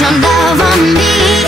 your love on me.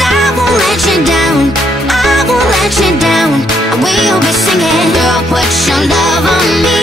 I won't let you down. I won't let you down. Will be singing Girl, put your love on me.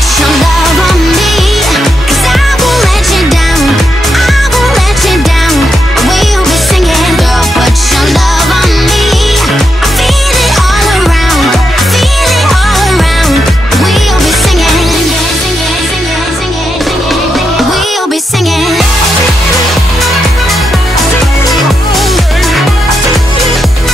Action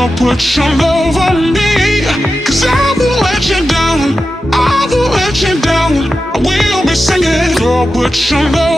don't put your love on me Cause I won't let you down. I won't let you down. I will be singing. Girl, put your love